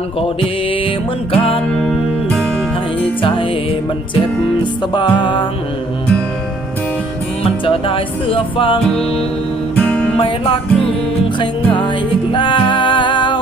มันก็ดีเหมือนกัน ให้ใจมันเจ็บสบาง มันจะได้เสื้อฟัง ไม่รักใครง่ายอีกแล้ว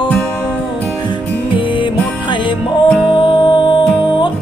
มีหมดให้หมด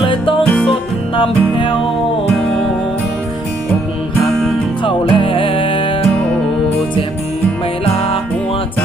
เลยต้องสดน้ำแหวอกหักเข้าแล้ว เจ็บไม่ลาหัวใจ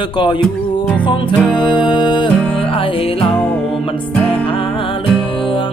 อก็อยู่ของเธอ ไอเรามันแสหาเรื่อง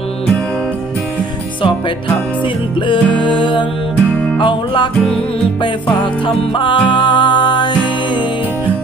สอบไปทำสิ้นเปลือง เอาลักไปฝากทำไม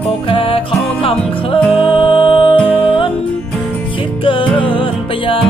ก็แค่เขาทำเคิน คิดเกินไปใหญ่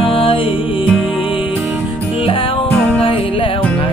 แล้วไงแล้วไง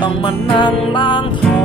ต้องมานั่งล้างท่อ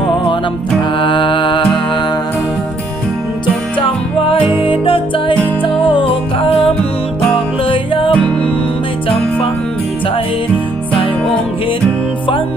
น้ำตา ด้ใจเจ้ากำตอกเลยย้ำให้จำฝังใจ ใส่องค์หินฝัง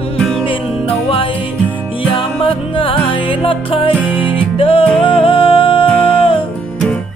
ดินเอาไว้ อย่ามักง่ายละใครอีกเด้อ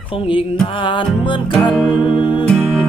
คงอีกนานเหมือนกัน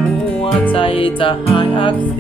หัวใจจะหายอักเส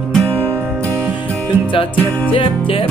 บถึงจะเจ็บเจ็บเจ็บ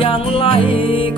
อย่างไร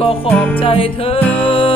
ก็ขอบใจเธอ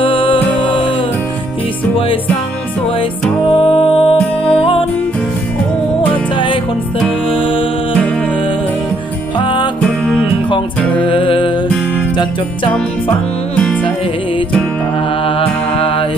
ที่สวยสั่งสวยสนหัวใจคนเสอพาคุณของเธอ จะจดจำฝังใจจนตาย